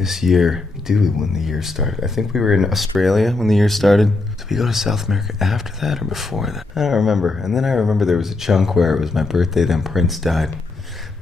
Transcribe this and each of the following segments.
this year. Do when the year started. I think we were in Australia when the year started. Did we go to South America after that or before that? I don't remember. And then I remember there was a chunk where it was my birthday. Then Prince died.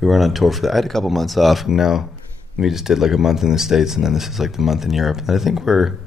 We weren't on tour for that. I had a couple months off, and now we just did like a month in the states, and then this is like the month in Europe. And I think we're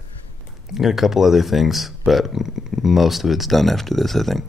got a couple other things, but most of it's done after this. I think.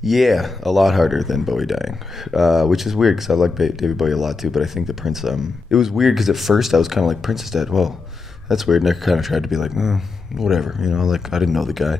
Yeah, a lot harder than Bowie dying, uh, which is weird because I like David Bowie a lot too. But I think the Prince, um, it was weird because at first I was kind of like Prince is dead. Well, that's weird. And I kind of tried to be like, oh, whatever, you know, like I didn't know the guy.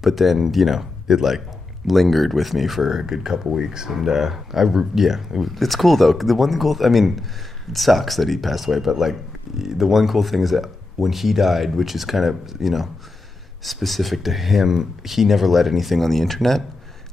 But then you know, it like lingered with me for a good couple weeks, and uh, I yeah, it, it's cool though. The one cool, I mean, it sucks that he passed away, but like the one cool thing is that when he died, which is kind of you know specific to him, he never let anything on the internet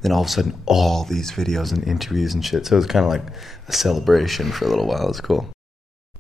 then all of a sudden all these videos and interviews and shit. So it was kind of like a celebration for a little while. It's cool.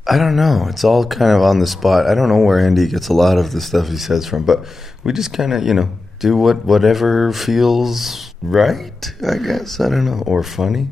I don't know. It's all kind of on the spot. I don't know where Andy gets a lot of the stuff he says from, but we just kind of, you know, do what whatever feels right, I guess. I don't know, or funny.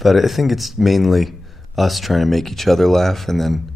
But I think it's mainly us trying to make each other laugh and then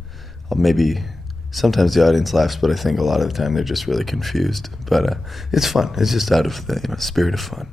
maybe sometimes the audience laughs, but I think a lot of the time they're just really confused. But uh, it's fun. It's just out of the you know, spirit of fun.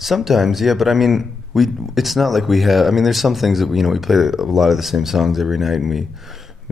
Sometimes, yeah, but I mean, we. It's not like we have. I mean, there's some things that we, you know we play a lot of the same songs every night, and we,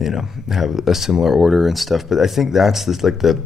you know, have a similar order and stuff. But I think that's the, like the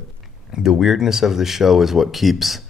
the weirdness of the show is what keeps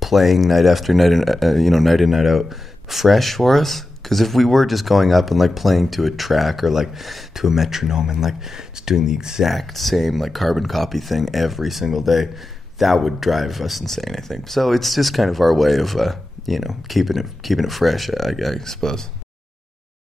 playing night after night and uh, you know night in night out fresh for us. Because if we were just going up and like playing to a track or like to a metronome and like just doing the exact same like carbon copy thing every single day, that would drive us insane. I think so. It's just kind of our way of. Uh, you know keeping it keeping it fresh. I, I suppose.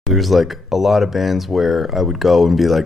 There's like a lot of bands where I would go and be like,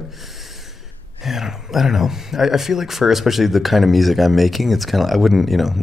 I don't know. I don't know. I, I, feel like for especially the kind of music I'm making, it's kind of I wouldn't you know.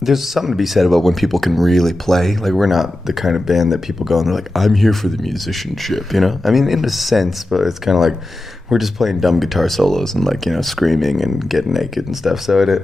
There's something to be said about when people can really play. Like we're not the kind of band that people go and they're like, I'm here for the musicianship. You know. I mean, in a sense, but it's kind of like we're just playing dumb guitar solos and like you know screaming and getting naked and stuff. So it it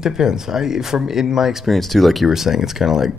depends. I from in my experience too, like you were saying, it's kind of like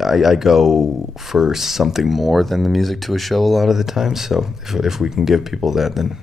I, I, go for something more than the music to a show a lot of the time. So if if we can give people that, then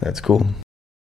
that's cool.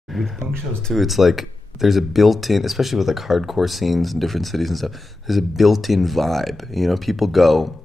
With punk shows too, it's like there's a built-in, especially with like hardcore scenes in different cities and stuff. There's a built-in vibe. You know, people go,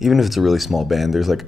even if it's a really small band. There's like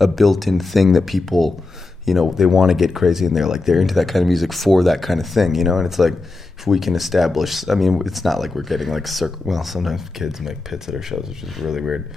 a built-in thing that people you know they want to get crazy and they're like they're into that kind of music for that kind of thing you know? And it's like if we can establish i mean it's not like we're getting like circle well sometimes kids make pits at our shows which is really weird.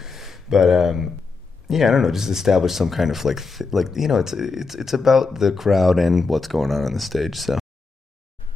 But um yeah i don't know just establish some kind of like th- like you know it's it's it's about the crowd and what's going on on the stage so.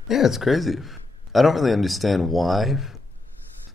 Yeah it's crazy. I don't really understand why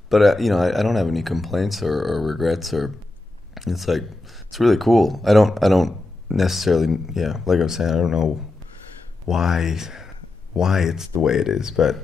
but uh, you know I, I, don't have any complaints or, or regrets or it's like it's really cool. I don't i don't necessarily, yeah, like I was saying, I don't know why why it's the way it is, but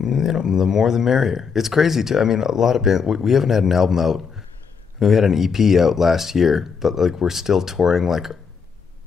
you know, the more the merrier. It's crazy too. I mean, a lot of bands. We, we haven't had an album out. We had an EP out last year, but like we're still touring like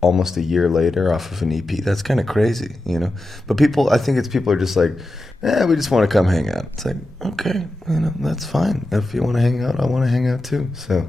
almost a year later off of an EP. That's kind of crazy, you know. But people, I think it's people are just like, yeah, we just want to come hang out. It's like, okay, you know, that's fine. If you want to hang out, I want to hang out too. So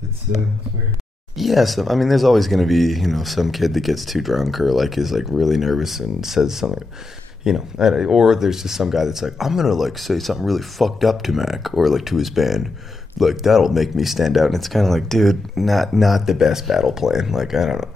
it's, uh, it's weird. Yes, I mean, there's always going to be you know some kid that gets too drunk or like is like really nervous and says something, you know, or there's just some guy that's like, I'm gonna like say something really fucked up to Mac or like to his band, like that'll make me stand out. And it's kind of like, dude, not not the best battle plan. Like I don't know,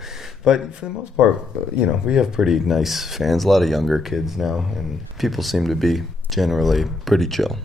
but for the most part, you know, we have pretty nice fans. A lot of younger kids now, and people seem to be generally pretty chill.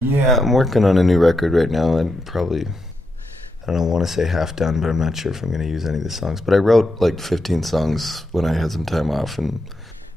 Yeah, I'm working on a new record right now, and probably I don't want to say half done, but I'm not sure if I'm going to use any of the songs. But I wrote like 15 songs when I had some time off and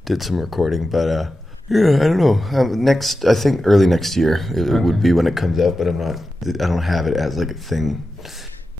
did some recording. But uh, yeah, I don't know. Um, next, I think early next year it, okay. would be when it comes out. But I'm not. I don't have it as like a thing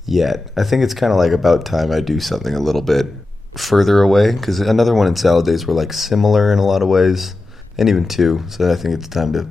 yet. I think it's kind of like about time I do something a little bit further away because another one in Salad Days were like similar in a lot of ways, and even two. So I think it's time to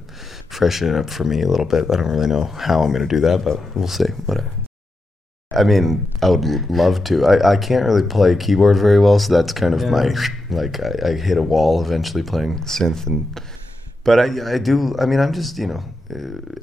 freshen it up for me a little bit. I don't really know how I'm going to do that, but we'll see. Whatever. I mean, I would love to. I, I can't really play keyboard very well, so that's kind of yeah. my like I, I, hit a wall eventually playing synth and. But I I do. I mean, I'm just you know,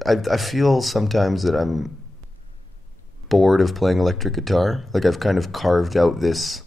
I I feel sometimes that I'm bored of playing electric guitar. Like I've kind of carved out this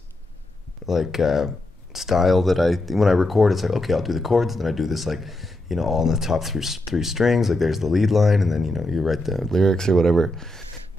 like uh, style that I when I record. It's like okay, I'll do the chords, and then I do this like you know all in the top three three strings. Like there's the lead line, and then you know you write the lyrics or whatever.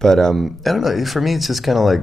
But um, I don't know. For me, it's just kind of like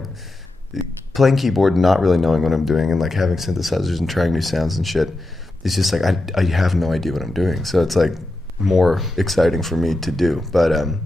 playing keyboard, and not really knowing what I'm doing, and like having synthesizers and trying new sounds and shit. It's just like I I have no idea what I'm doing. So it's like more exciting for me to do. But um,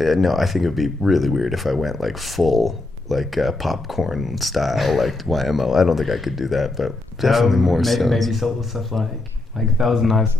no, I think it would be really weird if I went like full like uh, popcorn style like YMO. I don't think I could do that, but definitely Um, more maybe, sounds. maybe solo stuff like like Thousand Knives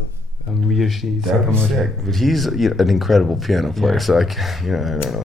of um, Ryuichi That Sakamoto. But he's you know, an incredible piano player, Yeah. so I can, you know, I don't know.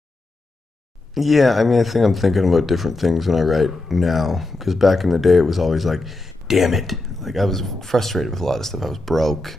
Yeah, I mean, I think I'm thinking about different things when I write now. Because back in the day, it was always like, damn it. Like, I was frustrated with a lot of stuff. I was broke,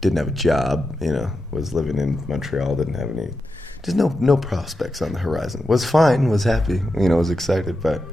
didn't have a job, you know, was living in Montreal, didn't have any, just no, no prospects on the horizon. Was fine, was happy, you know, was excited, but,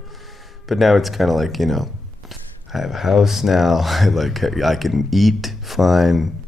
but now it's kind of like, you know, I have a house now. I like, I can eat fine,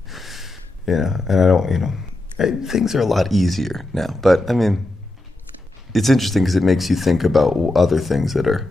you know, and I don't, you know, I, things are a lot easier now. But I mean, it's interesting because it makes you think about other things that are,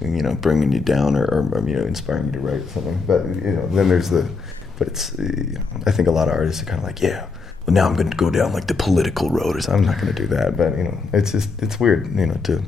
you know, bringing you down or, or um, you know, inspiring you to write something. But you know, then there's the, but it's, you know, I think a lot of artists are kind of like, yeah, well now I'm going to go down like the political road or something. I'm not going to do that. But you know, it's just it's weird, you know, to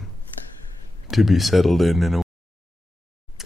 to be settled in in a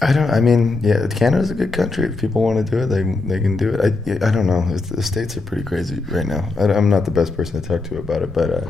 I don't. I mean, yeah, Canada's a good country. If people want to do it, they they can do it. I I don't know. It's, the states are pretty crazy right now. I, am not the best person to talk to about it, but uh,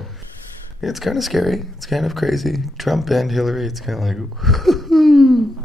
it's kind of scary. It's kind of crazy. Trump and Hillary. It's kind of like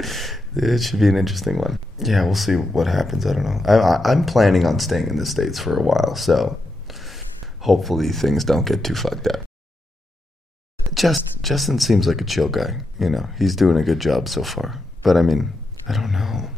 it should be an interesting one. Yeah, we'll see what happens. I don't know. I, I, I'm planning on staying in the states for a while, so hopefully things don't get too fucked up. Just Justin seems like a chill guy. You know, he's doing a good job so far. But I mean, I don't know.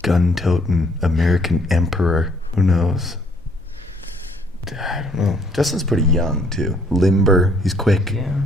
Gun toting American emperor. Who knows? I don't know. Justin's pretty young too. Limber. He's quick. Yeah.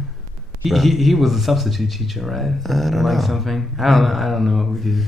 He, he he was a substitute teacher, right? I don't like know. something. I don't know. I don't know. What. He's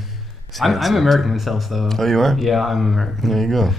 I'm, I'm American too. myself, though. Oh, you are? Yeah, I'm American. There you go.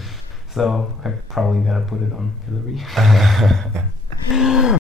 So I probably gotta put it on Hillary.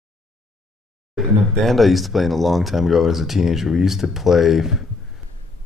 in a band I used to play in a long time ago as a teenager, we used to play.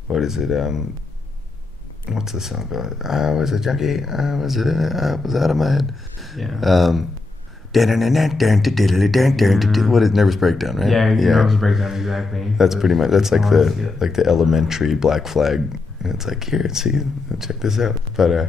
What is it? Um, what's the song called? I was a junkie. I was a, I was out of my head. yeah. Um, what is Nervous Breakdown? Right? yeah, yeah. Nervous breakdown exactly. That's pretty much. That's like the it. like the elementary Black Flag. And it's like here, see, check this out. But uh,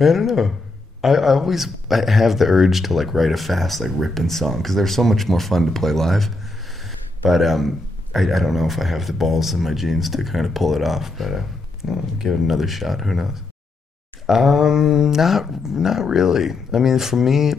I don't know. I, I always I have the urge to like write a fast like ripping song because they're so much more fun to play live. But um, I, I don't know if I have the balls in my jeans to kind of pull it off. But uh, I'll give it another shot. Who knows? Um, not not really. I mean, for me,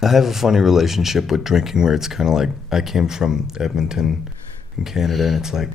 I have a funny relationship with drinking where it's kind of like I came from Edmonton in Canada and it's like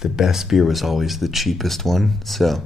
the best beer was always the cheapest one. So,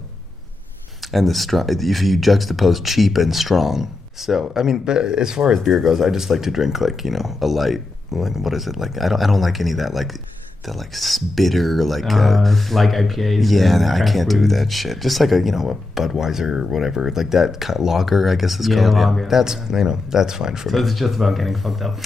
and the strong, if you juxtapose cheap and strong. So, I mean, but as far as beer goes, I just like to drink like, you know, a light, like, what is it? Like, I don't, I don't like any of that, like, the like bitter, like, uh, uh, like IPAs. yeah, no, I can't do that shit. Just like a you know a Budweiser or whatever, like that ki- lager, I guess it's Yeah, called. lager, that's yeah. you know that's fine for So me. it's just about getting fucked up.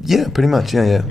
Yeah, pretty much. Yeah, yeah.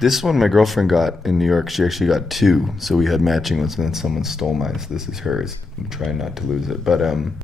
This one my girlfriend got in New York. She actually got two, so we had matching ones, and then someone stole mine. So this is hers. I'm trying not to lose it, but um,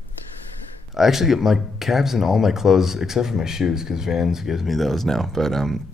I actually get my caps and all my clothes except for my shoes because Vans gives me those now. But um,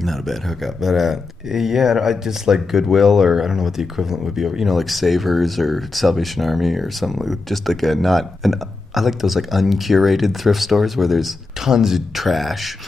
not a bad hookup. But uh, yeah, I just like Goodwill or I don't know what the equivalent would be. You know, like Savers or Salvation Army or something. Just like a not an. I like those like uncurated thrift stores where there's tons of trash,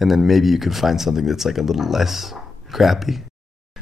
and then maybe you can find something that's like a little less crappy.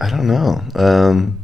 I don't know. Um,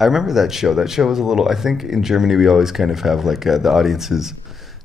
I remember that show. That show was a little. I think in Germany we always kind of have like uh, the audience is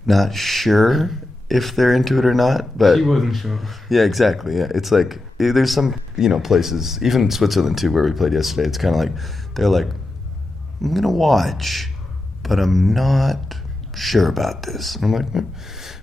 not sure if they're into it or not, but She wasn't sure. yeah, exactly. Yeah, it's like eh, there's some you know places, even Switzerland too, where we played yesterday. It's kind of like they're like, I'm gonna watch, but I'm not sure about this. And I'm like, hmm.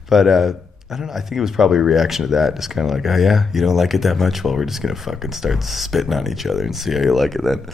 but uh, I don't know. I think it was probably a reaction to that, just kind of like, oh yeah, you don't like it that much. Well, we're just gonna fucking start spitting on each other and see how you like it then.